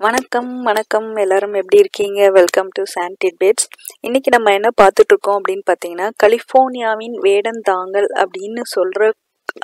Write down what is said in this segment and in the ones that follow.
வணக்கம் வணக்கம். எல்லாரும் எப்படி இருக்கீங்க? வெல்கம் டு சாண்டிட் பேட்ஸ் இன்னைக்கு நம்ம என்ன பார்த்துட்ருக்கோம் அப்படின்னு பார்த்தீங்கன்னா கலிஃபோர்னியாவின் வேடந்தாங்கல் அப்படின்னு சொல்கிற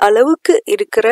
அளவுக்கு இருக்கிற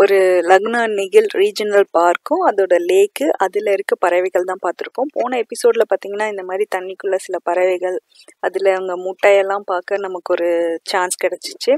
ஒரு லக்னா நிகில் ரீஜனல் பார்க்கும் அதோட லேக்கு அதில் இருக்க பறவைகள் தான் பார்த்துருக்கோம். போன எபிசோடில் பார்த்தீங்கன்னா இந்த மாதிரி தண்ணிக்குள்ள சில பறவைகள் அதில் அவங்க முட்டையெல்லாம் பார்க்க நமக்கு ஒரு சான்ஸ் கிடச்சிச்சு.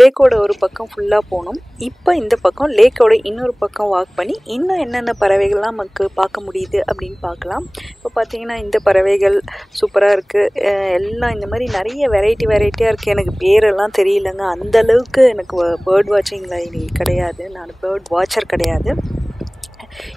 லேக்கோட ஒரு பக்கம் ஃபுல்லாக போனோம். இப்போ இந்த பக்கம் லேக்கோட இன்னொரு பக்கம் வாக் பண்ணி இன்னும் என்னென்ன பறவைகள்லாம் நமக்கு பார்க்க முடியுது அப்படின்னு பார்க்கலாம். இப்போ பார்த்தீங்கன்னா இந்த பறவைகள் சூப்பராக இருக்குது எல்லாம் இந்த மாதிரி நிறைய வெரைட்டி வெரைட்டியாக இருக்குது எனக்கு பேரெல்லாம் தெரியலங்க. அந்த அளவுக்கு எனக்கு பேர்ட் வாட்சிங்கில் கிடையாது. நான் பேர்ட் வாட்சர் கிடையாது.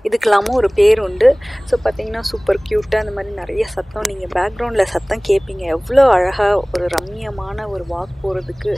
இதுக்கெல்லாமும் ஒரு பேர் உண்டு. ஸோ பார்த்தீங்கன்னா சூப்பர் க்யூட்டாக அந்த மாதிரி நிறைய சத்தம். நீங்கள் பேக்ரவுண்டில் சத்தம் கேட்பீங்க எவ்வளோ அழகாக ஒரு ரம்மியமான ஒரு வாக் போகிறதுக்கு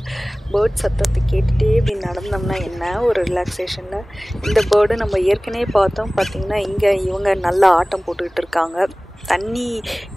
பேர்ட் சத்தத்தை கேட்டுகிட்டே இப்படி நடந்தோம்னா என்ன? ஒரு ரிலாக்ஸேஷனில் இந்த பேர்டு நம்ம ஏற்கனவே பார்த்தோம். பார்த்தீங்கன்னா இங்கே இவங்க நல்லா ஆட்டம் போட்டுக்கிட்டு இருக்காங்க. தண்ணி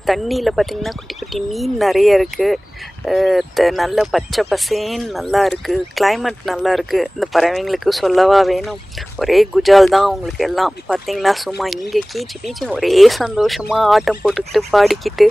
தண்ணியில் பார்த்தீங்கன்னா குட்டி குட்டி மீன் நிறைய இருக்குது நல்ல பச்சை பசேன்னு நல்லா இருக்குது கிளைமேட் நல்லா இருக்குது இந்த பறவைங்களுக்கு சொல்லவா வேணும்? ஒரே குஜால் தான் அவங்களுக்கு எல்லாம். பார்த்தீங்கன்னா சும்மா இங்கே கீச்சு பீச்சு ஒரே சந்தோஷமாக ஆட்டம் போட்டுக்கிட்டு பாடிக்கிட்டு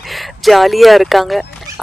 ஜாலியாக இருக்காங்க.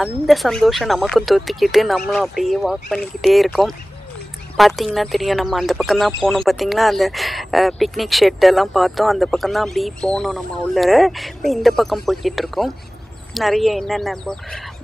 அந்த சந்தோஷம் நமக்கும் தொத்திக்கிட்டு நம்மளும் அப்படியே வாக் பண்ணிக்கிட்டே இருக்கோம். பார்த்தீங்கன்னா தெரியும். நம்ம அந்த பக்கம் தான் போனோம் பார்த்தீங்களா அந்த பிக்னிக் ஷெட்டெல்லாம் பார்த்தோம். அந்த பக்கம் தான் அப்படி போனோம் நம்ம உள்ளர. இப்போ இந்த பக்கம் போய்கிட்டு இருக்கோம். நிறைய என்னென்ன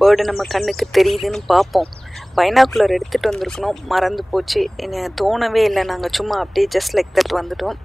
பேர்டு நம்ம கண்ணுக்கு தெரியுதுன்னு பார்ப்போம். பைனாக்குலர் எடுத்துகிட்டு வந்திருக்கணும். மறந்து போச்சு. என்ன தோணவே இல்லை. நாங்கள் சும்மா அப்படியே ஜஸ்ட் லைக் தட் வந்துட்டோம்.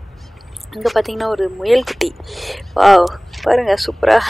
இங்கே பார்த்தீங்கன்னா ஒரு முயல் குட்டி. வா பாருங்கள் சூப்பராக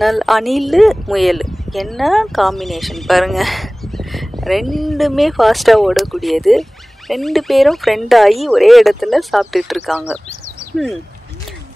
நல் அணில் முயல். என்ன காம்பினேஷன் பாருங்கள் ரெண்டுமே ஃபாஸ்ட்டாக ஓடக்கூடியது. ரெண்டு பேரும் ஃப்ரெண்ட் ஆகி ஒரே இடத்துல சாப்பிட்டுட்ருக்காங்க ம்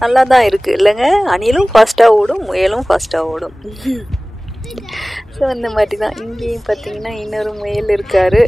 நல்லா தான் இருக்குது இல்லைங்க? அணிலும் ஃபாஸ்ட்டாக ஓடும் முயலும் ஃபாஸ்ட்டாக ஓடும். ஸோ அந்த மாதிரி தான் இங்கேயும் பார்த்தீங்கன்னா இன்னொரு முயல் இருக்கார்.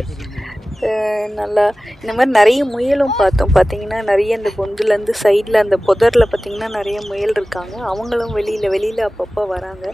நல்லா இந்த மாதிரி நிறைய முயலும் பார்த்தோம். பார்த்தீங்கன்னா நிறைய இந்த பொந்துலேருந்து சைடில் அந்த புதரில் பார்த்திங்கன்னா நிறைய முயல் இருக்காங்க. அவங்களும் வெளியில் வெளியில் அப்பப்போ வராங்க.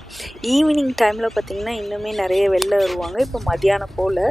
ஈவினிங் டைமில் பார்த்திங்கன்னா இன்னுமே நிறைய வெளில வருவாங்க. இப்போ மதியானம் போல்.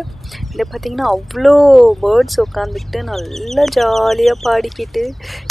இதில் பார்த்திங்கன்னா அவ்வளோ பேர்ட்ஸ் உட்காந்துக்கிட்டு நல்லா ஜாலியாக பாடிக்கிட்டு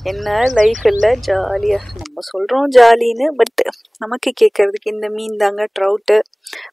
என்ன லைஃப் இல்லை? ஜாலியாக நம்ம சொல்கிறோம் ஜாலின்னு பட் நமக்கு கேட்குறதுக்கு இந்த மீன் தாங்க ட்ரவுட்டு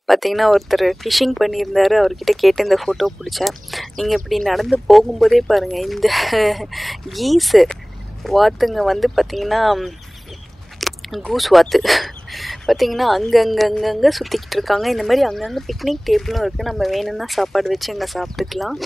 பார்த்தீங்கன்னா ஒருத்தர் ஃபிஷிங் பண்ணியிருந்தாரு. அவர்கிட்ட கேட்டு இந்த ஃபோட்டோ பிடிச்சேன். நீங்கள் இப்படி நடந்து போகும்போதே பாருங்கள் இந்த கீஸு வாத்துங்க வந்து பார்த்திங்கன்னா கூஸ் வாத்து. பார்த்திங்கன்னா அங்கங்கே அங்கங்கே சுற்றிக்கிட்டு இருக்காங்க இந்த மாதிரி அங்கங்கே பிக்னிக் டேபிளும் இருக்குது நம்ம வேணும்னா சாப்பாடு வச்சு அங்கே சாப்பிட்டுக்கலாம்.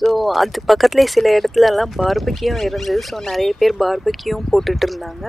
ஸோ அது பக்கத்துலேயே சில இடத்துலலாம் பார்பக்கியும் இருந்தது. ஸோ நிறைய பேர் பார்பக்கியும் போட்டுட்டு இருந்தாங்க.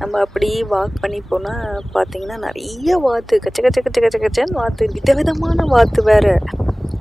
நம்ம அப்படி வாக் பண்ணி போனால் பார்த்திங்கன்னா நிறைய வாத்து கச்ச கச்ச கச்ச கச்ச கச்சன்னு வாத்து விதவிதமான வாத்து வேறு.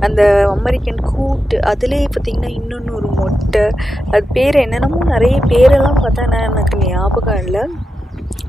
அந்த அமெரிக்கன் கூட்டு அதுலேயே பார்த்திங்கன்னா இன்னொன்று ஒரு மொட்டை. அது பேர் என்னென்னமோ நிறைய பேரெல்லாம் பார்த்தா எனக்கு ஞாபகம் இல்லை.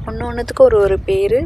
ஒன்று ஒன்றுத்துக்கு ஒரு ஒரு பேர்.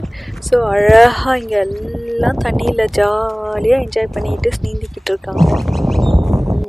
ஸோ அழகாக இங்கே எல்லாம் தண்ணியில் ஜாலியாக என்ஜாய் பண்ணிக்கிட்டு நீந்திக்கிட்டு இருக்காங்க.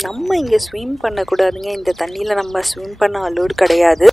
நம்ம இங்கே ஸ்விம் பண்ணக்கூடாதுங்க. இந்த தண்ணியில் நம்ம ஸ்விம் பண்ண அலோடு கிடையாது.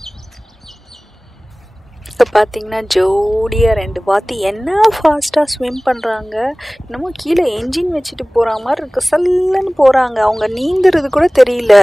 இப்போ பார்த்தீங்கன்னா ஜோடியாக ரெண்டு வாத்தி என்ன ஃபாஸ்ட்டாக ஸ்விம் பண்ணுறாங்க என்னமோ கீழே என்ஜின் வச்சுட்டு போகிற மாதிரி இருக்கு. சல்லுன்னு போகிறாங்க அவங்க நீந்துறது கூட தெரியல.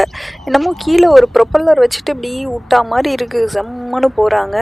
என்னமோ கீழே ஒரு ப்ரொப்பல்லர் வச்சுட்டு இப்படி விட்டா மாதிரி இருக்குது செம்மனு போகிறாங்க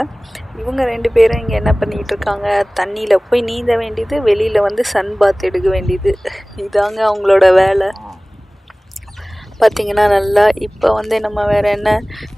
இவங்க ரெண்டு பேரும் இங்கே என்ன பண்ணிகிட்டு இருக்காங்க? தண்ணியில் போய் நீந்த வேண்டியது வெளியில் வந்து சன் பாத் எடுக்க வேண்டியது. இதாங்க அவங்களோட வேலை. பார்த்திங்கன்னா நல்லா இப்போ வந்து நம்ம வேறு என்ன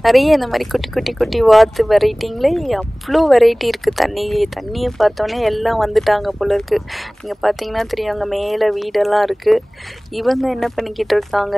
நிறைய இந்த மாதிரி குட்டி குட்டி குட்டி வாத்து வெரைட்டிங்களே அவ்வளோ வெரைட்டி இருக்குது தண்ணி தண்ணியை பார்த்தோன்னே எல்லாம் வந்துட்டாங்க போல இருக்குது நீங்கள் பார்த்தீங்கன்னா தெரியும் அங்கே மேலே வீடெல்லாம் இருக்குது இவங்க என்ன பண்ணிக்கிட்டு இருக்காங்க?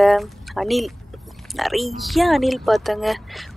அணில். நிறைய அணில் பார்த்தங்க.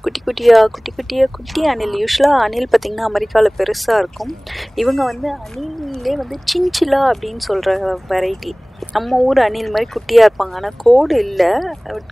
குட்டி குட்டியாக குட்டி குட்டியாக குட்டி அணில். யூஸ்வலாக அணில் பார்த்திங்கன்னா அமெரிக்காவில் பெருசாக இருக்கும். இவங்க வந்து அணிலே வந்து சின்சிலா அப்படின்னு சொல்கிற வெரைட்டி நம்ம ஊர் அணில் மாதிரி குட்டியாக இருப்பாங்க. ஆனால் கோடு இல்லை.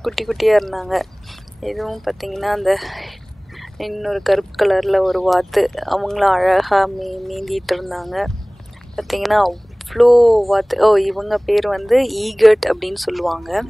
குட்டி குட்டியாக இருந்தாங்க. எதுவும் பார்த்திங்கன்னா அந்த இன்னொரு கருப்பு கலரில் ஒரு வாத்து. அவங்களும் அழகாக மீ மீந்திட்டு இருந்தாங்க. பார்த்திங்கன்னா அவ்வளோ வாத்து. ஓ இவங்க பேர் வந்து ஈகர்ட் அப்படின்னு சொல்லுவாங்க.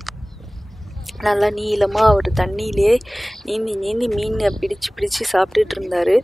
நல்லா நீளமாக அவர் தண்ணியிலே நீந்தி நீந்தி மீன் பிடிச்சு பிடிச்சு சாப்பிட்டுட்டு இருந்தார்.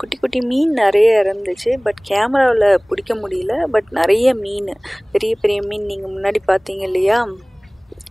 குட்டி குட்டி மீன் நிறைய இருந்துச்சு பட் கேமராவில் பிடிக்க முடியல. பட் நிறைய மீன் பெரிய பெரிய மீன் நீங்கள் முன்னாடி பார்த்தீங்க இல்லையா?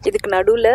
இதுக்கு நடுவில்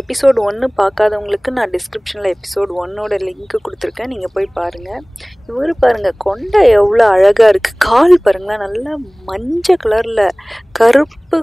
எபிசோடு ஒன்று பார்க்காதவங்களுக்கு நான் டிஸ்கிரிப்ஷனில் எபிசோடு ஒன்னோட லிங்க் கொடுத்துருக்கேன். நீங்கள் போய் பாருங்கள் இவர் பாருங்கள் கொண்டை எவ்வளோ அழகாக இருக்குது கால் பாருங்களேன் நல்லா மஞ்சள் கலரில் கருப்பு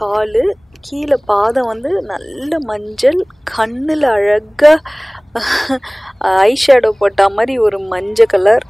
கால் கீழே பாதம் வந்து நல்ல மஞ்சள் கண்ணில் அழகாக ஐ ஷேடோ மாதிரி ஒரு மஞ்சள் கலர்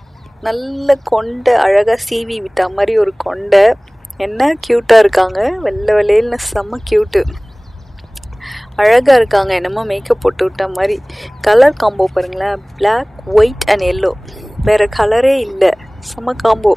நல்ல கொண்டை அழகாக சீவி விட்டா மாதிரி ஒரு கொண்டை. என்ன க்யூட்டாக இருக்காங்க. வெள்ளை வெளியில்னு செம்ம க்யூட்டு அழகாக இருக்காங்க. என்னமோ மேக்கப் போட்டு விட்ட மாதிரி. கலர் காம்போ பாருங்களேன். பிளாக் ஒயிட் அண்ட் எல்லோ வேறு கலரே இல்லை. செம்ம காம்போ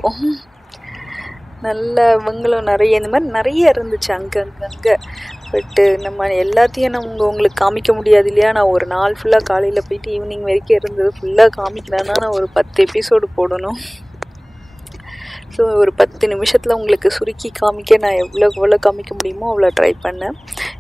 நல்ல இவங்களும் நிறைய இந்த மாதிரி நிறைய இருந்துச்சு அங்கே அங்கே அங்கே. பட்டு நம்ம எல்லாத்தையும் நம்ம உங்களுக்கு காமிக்க முடியாது இல்லையா? நான் ஒரு நாள் ஃபுல்லாக காலையில் போயிட்டு ஈவினிங் வரைக்கும் இருந்தது ஃபுல்லாக காமிக்கிறேன்னா நான் ஒரு பத்து எபிசோடு போடணும். ஸோ ஒரு பத்து நிமிஷத்தில் உங்களுக்கு சுருக்கி காமிக்க நான் எவ்வளோ எவ்வளோ காமிக்க முடியுமோ அவ்வளோ ட்ரை பண்ணேன்.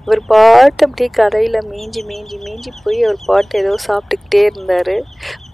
இவர் பாட்டு அப்படியே கரையில் மேஞ்சி மேஞ்சி மேஞ்சி போய் அவர் பாட்டு ஏதோ சாப்பிட்டுக்கிட்டே இருந்தார்.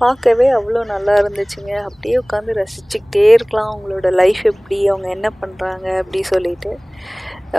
பார்க்கவே அவ்வளோ நல்லா இருந்துச்சுங்க. அப்படியே உட்காந்து ரசிச்சுக்கிட்டே இருக்கலாம். அவங்களோட லைஃப் எப்படி அவங்க என்ன பண்ணுறாங்க அப்படி சொல்லிட்டு.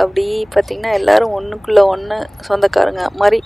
அப்படி பார்த்திங்கன்னா எல்லோரும் ஒன்றுக்குள்ளே ஒன்று சொந்தக்காரங்க மாதிரி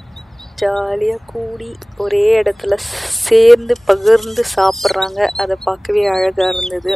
ஜாலியாக கூடி ஒரே இடத்துல சேர்ந்து பகிர்ந்து சாப்பிட்றாங்க. அதை பார்க்கவே அழகாக இருந்தது.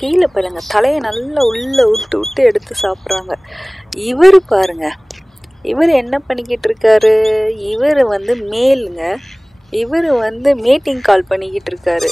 கீழே பாருங்க தலையை நல்லா உள்ளே விட்டு விட்டு எடுத்து சாப்பிட்றாங்க. இவர் பாருங்க இவர் என்ன பண்ணிக்கிட்டு இருக்காரு? இவர் வந்து மேலுங்க இவர் வந்து மீட்டிங் கால் பண்ணிக்கிட்டு இருக்காரு.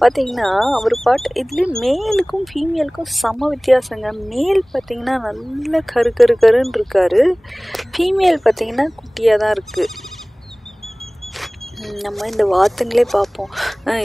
பார்த்தீங்கன்னா அவர் பாட்டு இதுலேயே மேலுக்கும் ஃபீமேலுக்கும் சம வித்தியாசங்க. மேல் பார்த்தீங்கன்னா நல்ல கரு கரு கருன்னு இருக்காரு. ஃபீமேல் பார்த்தீங்கன்னா குட்டியாக தான் இருக்குது நம்ம இந்த வாத்துங்களே பார்ப்போம்.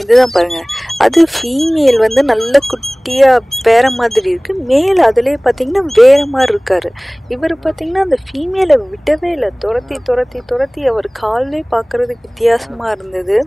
இதுதான் பாருங்கள் அது ஃபீமேல் வந்து நல்ல குட்டியாக வேற மாதிரி இருக்குது மேல் அதுலேயே பார்த்தீங்கன்னா வேறு மாதிரி இருக்கார். இவர் பார்த்திங்கன்னா அந்த ஃபீமேலை விடவே இல்லை. துரத்தி துரத்தி துரத்தி அவர் காலிலே பார்க்குறதுக்கு வித்தியாசமாக இருந்தது.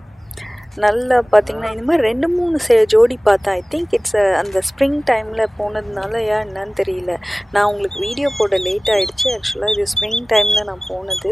நல்லா பார்த்தீங்கன்னா இந்த மாதிரி ரெண்டு மூணு சே ஜோடி பார்த்தேன் ஐ திங்க் இட்ஸ் அந்த ஸ்ப்ரிங் டைமில் போனதுனால ஏன் என்னன்னு தெரியல. நான் உங்களுக்கு வீடியோ போட லேட் ஆகிடுச்சு ஆக்சுவலாக இது ஸ்ப்ரிங் டைமில் நான் போனது.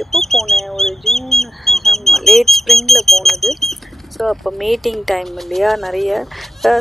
எப்போ போனேன்? ஒரு ஜூன் ஆமாம் லேட் ஸ்ப்ரிங்கில் போனது. ஸோ அப்போ மீட்டிங் டைம் இல்லையா நிறைய.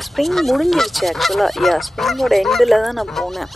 ஸ்ப்ரிங் முடிஞ்சிருச்சு ஆக்சுவலாக யா ஸ்ப்ரிங்கோட எண்டில் தான் நான் போனேன்.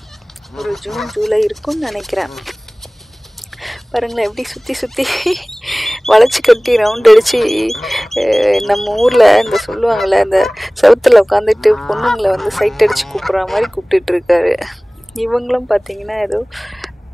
ஒரு ஜூன் ஜூலை இருக்கும்னு நினைக்கிறேன். பாருங்களேன் எப்படி சுற்றி சுற்றி வளைச்சி கட்டி ரவுண்ட் அடித்து நம்ம ஊரில் இந்த சொல்லுவாங்கள்ல இந்த செவத்தில் உட்காந்துட்டு பொண்ணுங்களை வந்து சைட் அடித்து கூப்பிட்ற மாதிரி கூப்பிட்டுட்டு இருக்காரு. இவங்களும் பார்த்தீங்கன்னா ஏதோ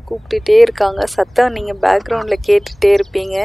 கூப்பிட்டுட்டே இருக்காங்க. சத்தம் நீங்கள் பேக்ரவுண்டில் கேட்டுகிட்டே இருப்பீங்க.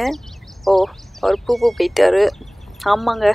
ஓ அவர் பூ பூ போயிட்டாரு. ஆமாங்க.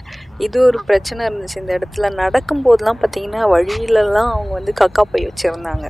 இது ஒரு பிரச்சனை இருந்துச்சு. இந்த இடத்துல நடக்கும்போதெல்லாம் பார்த்தீங்கன்னா வழியிலலாம் அவங்க வந்து கக்கா போய் வச்சுருந்தாங்க.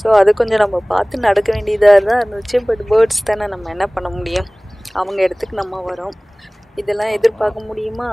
ஸோ அதை கொஞ்சம் நம்ம பார்த்து நடக்க வேண்டியதாக தான் இருந்துச்சு பட் பேர்ட்ஸ் தானே. நம்ம என்ன பண்ண முடியும்? அவங்க இடத்துக்கு நம்ம வரோம். இதெல்லாம் எதிர்பார்க்க முடியுமா?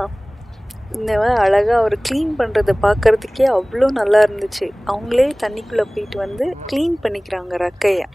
இந்த அழகாக அவர் க்ளீன் பண்ணுறதை பார்க்குறதுக்கே அவ்வளோ நல்லா இருந்துச்சு. அவங்களே தண்ணிக்குள்ளே போயிட்டு வந்து க்ளீன் பண்ணிக்கிறாங்க ரக்கையை.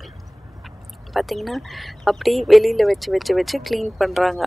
பார்த்திங்கன்னா அப்படி வெளியில் வச்சு வச்சு வச்சு க்ளீன் பண்ணுறாங்க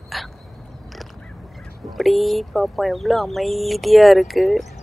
இப்படி பார்ப்போம் எவ்வளோ அமைதியாக இருக்குது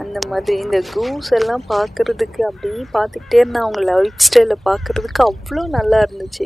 அந்த மாதிரி இந்த கூஸ் எல்லாம் பார்க்குறதுக்கு அப்படியே பார்த்துக்கிட்டே இருந்தால் அவங்க லைஃப் ஸ்டைலை பார்க்குறதுக்கு அவ்வளோ நல்லா இருந்துச்சு.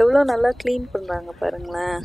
எவ்வளோ நல்லா க்ளீன் பண்ணுறாங்க பாருங்களேன்.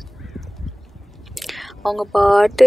அவங்க பாட்டு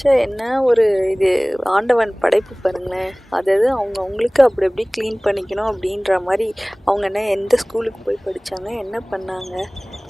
சே என்ன ஒரு இது ஆண்டவன் படைப்பு பாருங்களேன். அதாவது அவங்க அவங்களுக்கு அப்படி அப்படி க்ளீன் பண்ணிக்கணும் அப்படின்ற மாதிரி அவங்க என்ன எந்த ஸ்கூலுக்கு போய் படித்தாங்க என்ன பண்ணாங்க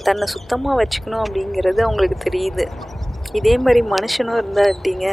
தன்னை சுத்தமாக வச்சுக்கணும் அப்படிங்கிறது அவங்களுக்கு தெரியுது. இதே மாதிரி மனுஷனும் இருந்தால் எப்படிங்க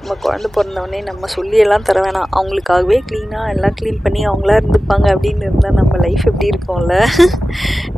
நம்ம குழந்த பிறந்தவொடனே நம்ம சொல்லியெல்லாம் தர வேணாம். அவங்களுக்காகவே க்ளீனாக எல்லாம் க்ளீன் பண்ணி அவங்களா இருந்துப்பாங்க அப்படின்னு இருந்தால் நம்ம லைஃப் எப்படி இருக்கும்ல?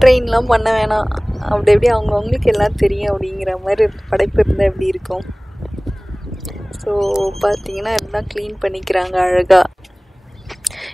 ட்ரெயின்லாம் பண்ண வேணாம். அப்படி எப்படி அவங்கவுங்களுக்கு எல்லாம் தெரியும் அப்படிங்கிற மாதிரி படைப்பு இருந்தால் எப்படி இருக்கும்? ஸோ பார்த்தீங்கன்னா எல்லாம் க்ளீன் பண்ணிக்கிறாங்க அழகாக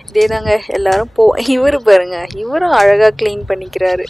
இதே தாங்க எல்லாரும் போ இவர் பாருங்க இவரும் அழகாக க்ளீன் பண்ணிக்கிறாரு.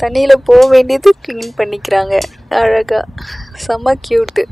தண்ணியில் போக வேண்டியது க்ளீன் பண்ணிக்கிறாங்க அழகாக செம்ம க்யூட்டு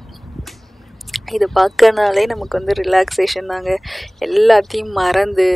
இதை பார்க்கறனாலே நமக்கு வந்து ரிலாக்ஸேஷன் தாங்க. எல்லாத்தையும் மறந்து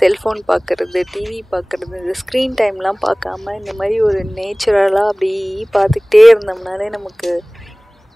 செல்ஃபோன் பார்க்குறது டிவி பார்க்குறது இந்த ஸ்க்ரீன் டைம்லாம் பார்க்காம இந்த மாதிரி ஒரு நேச்சுரலாக அப்படி பார்த்துக்கிட்டே இருந்தோம்னாலே நமக்கு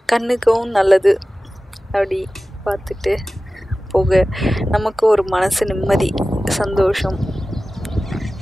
கண்ணுக்கும் நல்லது. அப்படி. பார்த்துட்டு போக. நமக்கு ஒரு மனசு நிம்மதி சந்தோஷம்.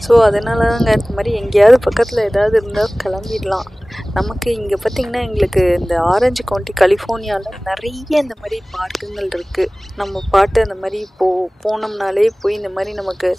ஸோ அதனால தாங்க இந்த மாதிரி எங்கேயாவது பக்கத்தில் ஏதாவது இருந்தால் கிளம்பிடலாம். நமக்கு இங்கே பார்த்திங்கன்னா எங்களுக்கு இந்த ஆரஞ்சு கவுண்டி கலிஃபோர்னியாவில் நிறைய இந்த மாதிரி பார்க்குங்கள் இருக்குது நம்ம பாட்டு அந்த மாதிரி போ போனோம்னாலே போய் இந்த மாதிரி நமக்கு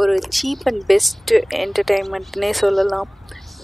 ஒரு சீப் அண்ட் பெஸ்ட்டு என்டர்டைன்மெண்ட்னே சொல்லலாம்.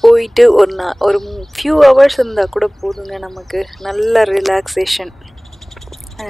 போயிட்டு ஒரு நா ஒரு ஃபியூ ஹவர்ஸ் இருந்தால் கூட போதுங்க நமக்கு. நல்ல ரிலாக்ஸேஷன்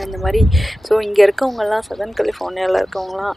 இந்த மாதிரி. ஸோ இங்கே இருக்கவங்கலாம் சதர்ன் கலிஃபோர்னியாவில் இருக்கவங்களாம்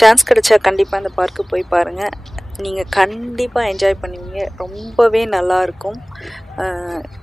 சான்ஸ் கிடைச்சா கண்டிப்பாக இந்த பார்க்கு போய் பாருங்கள் நீங்கள் கண்டிப்பாக என்ஜாய் பண்ணுவீங்க. ரொம்பவே நல்லாயிருக்கும்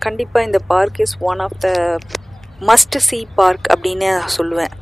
கண்டிப்பாக இந்த park is one of the must see park அப்படின்னு நான் சொல்லுவேன்.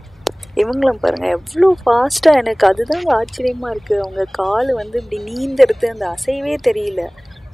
இவங்களும் பாருங்கள் எவ்வளோ ஃபாஸ்ட்டாக எனக்கு அதுதான் ஆச்சரியமாக இருக்குது அவங்க கால் வந்து இப்படி நீந்தெடுத்து அந்த அசைவே தெரியல.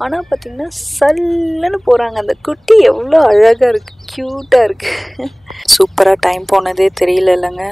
ஆனால் பார்த்திங்கன்னா சல்லுன்னு போகிறாங்க அந்த குட்டி எவ்வளோ அழகாக இருக்குது க்யூட்டாக இருக்குது சூப்பராக டைம் போனதே தெரியல இல்லைங்க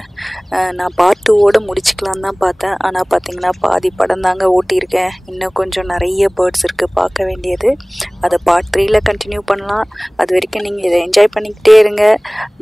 நான் பார்ட் டூவோடு முடிச்சுக்கலான்னு தான் பார்த்தேன். ஆனால் பார்த்தீங்கன்னா பாதி படம் தாங்க ஓட்டியிருக்கேன். இன்னும் கொஞ்சம் நிறைய பேர்ட்ஸ் இருக்குது பார்க்க வேண்டியது. அதை பார்ட் த்ரீயில் கண்டினியூ பண்ணலாம். அது வரைக்கும் நீங்கள் இதை என்ஜாய் பண்ணிக்கிட்டே இருங்க.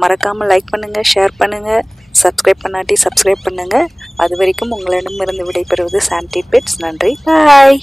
மறக்காமல் லைக் பண்ணுங்கள் ஷேர் பண்ணுங்கள் சப்ஸ்கிரைப் பண்ணாட்டி சப்ஸ்கிரைப் பண்ணுங்கள் அது வரைக்கும் உங்களிடமிருந்து விடைபெறுவது சாண்டி பெட்ஸ் நன்றி. பாய்